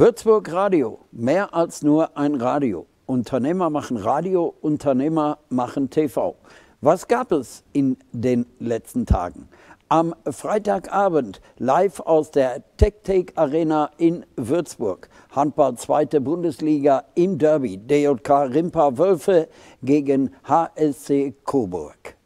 Würzburg Radio, mehr als nur ein Radio. Unternehmer machen Radio, Unternehmer machen TV. Was gab es in den letzten Tagen? Am Freitagabend live aus der TechTake Arena in Würzburg. Handball zweite Bundesliga im Derby. DJK Rimpa Wölfe gegen HSC Coburg.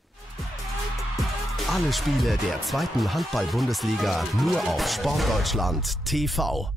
Alle Spiele der zweiten Handball-Bundesliga nur auf Sportdeutschland TV.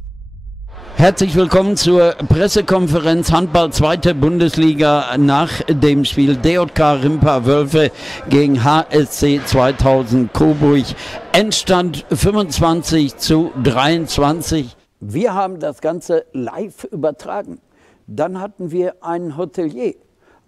Herzlich willkommen zur Pressekonferenz Handball zweite Bundesliga nach dem Spiel DJK Rimpa Wölfe gegen HSC 2000 Coburg. Endstand 25 zu 23. Wir haben das Ganze live übertragen. Dann hatten wir einen Hotelier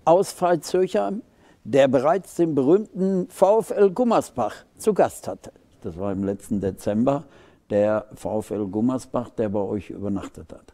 aus Veitshöchheim, der bereits den berühmten VfL Gummersbach zu Gast hatte. Das war im letzten Dezember der VfL Gummersbach, der bei euch übernachtet hat?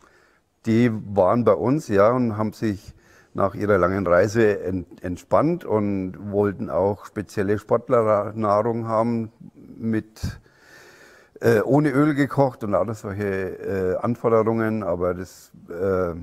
Die waren bei uns, ja, und haben sich nach ihrer langen Reise entspannt und wollten auch spezielle Sportlernahrung haben mit äh, ohne Öl gekocht und alles solche äh, Anforderungen, aber das äh,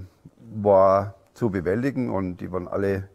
war zu bewältigen und die waren alle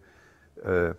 äh,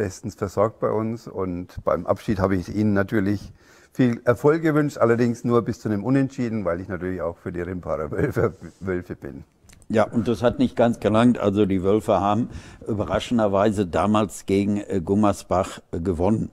bestens versorgt bei uns und beim Abschied habe ich ihnen natürlich viel Erfolg gewünscht, allerdings nur bis zu einem Unentschieden, weil ich natürlich auch für die Rimparer Wölfe, Wölfe bin. Ja, und das hat nicht ganz gelangt. Also die Wölfe haben überraschenderweise damals gegen äh, Gummersbach äh, gewonnen.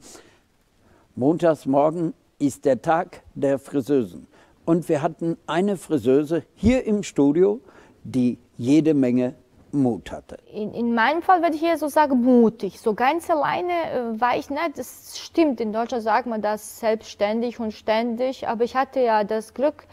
Montagsmorgen ist der Tag der Friseusen. Und wir hatten eine Friseuse hier im Studio, die jede Menge Mut hatte? In, in meinem Fall würde ich hier so sagen, mutig. So ganz alleine äh, war ich nicht. Das stimmt, in Deutschland sagt man das selbstständig und ständig. Aber ich hatte ja das Glück,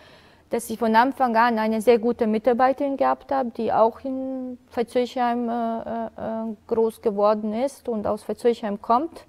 dass ich von Anfang an eine sehr gute Mitarbeiterin gehabt habe, die auch in Verzöchheim äh, äh, groß geworden ist und aus Verzöchheim kommt.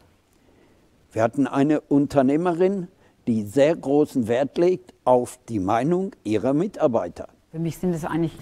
Wir hatten eine Unternehmerin, die sehr großen Wert legt auf die Meinung ihrer Mitarbeiter. Für mich sind es eigentlich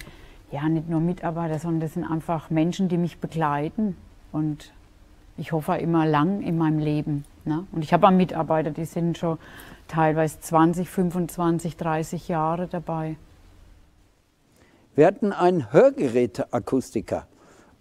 ja, nicht nur Mitarbeiter, sondern das sind einfach Menschen, die mich begleiten. Und ich hoffe immer lang in meinem Leben. Ne? Und ich habe auch Mitarbeiter, die sind schon teilweise 20, 25, 30 Jahre dabei. Wir hatten einen Hörgeräteakustiker.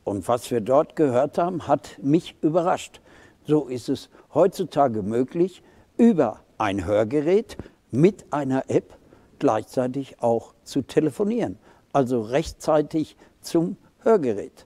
Und was wir dort gehört haben, hat mich überrascht. So ist es heutzutage möglich, über ein Hörgerät mit einer App gleichzeitig auch zu telefonieren also rechtzeitig zum Hörgerät.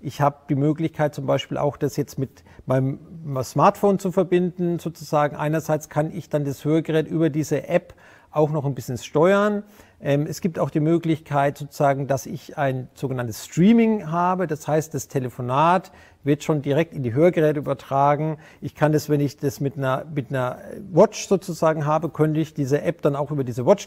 Ich habe die Möglichkeit zum Beispiel auch, das jetzt mit meinem Smartphone zu verbinden. Sozusagen einerseits kann ich dann das Hörgerät über diese App auch noch ein bisschen steuern. Ähm, es gibt auch die Möglichkeit sozusagen, dass ich ein sogenanntes Streaming habe. Das heißt, das Telefonat wird schon direkt in die Hörgeräte übertragen. Ich kann das, wenn ich das mit einer, mit einer Watch sozusagen habe, könnte ich diese App dann auch über diese Watch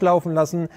laufen lassen.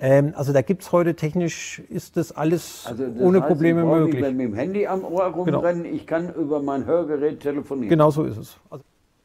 Ähm, also da gibt es heute technisch, ist das alles also das ohne heißt, Probleme ich möglich. Nicht mit dem Handy am Ohr genau. rumrennen, genau. ich kann über mein Hörgerät telefonieren. Genau so ist es. Also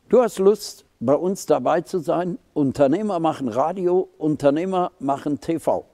du hast Lust, bei uns dabei zu sein. Unternehmer machen Radio, Unternehmer machen TV.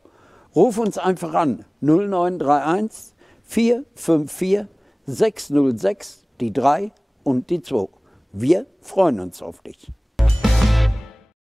Ruf uns einfach an 0931 454 606 die 3 und die 2. Wir freuen uns auf dich.